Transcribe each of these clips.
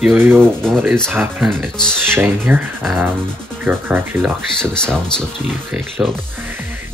Yo yo, what is happening? It's Shayne here. Um, you're currently locked to the sounds of the UK club.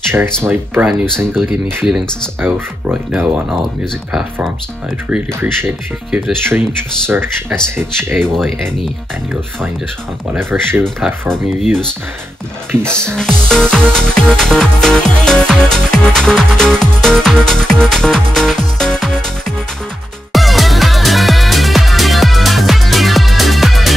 Charts my brand new single Give Me Feelings is out right now on all music platforms. I'd really appreciate if you could give this a stream. Just search S H A Y N E and you'll find it on whatever streaming platform you use. Peace.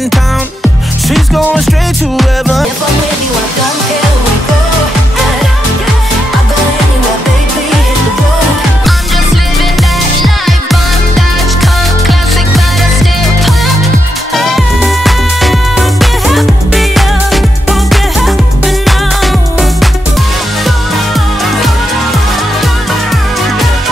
In town. She's going straight to heaven.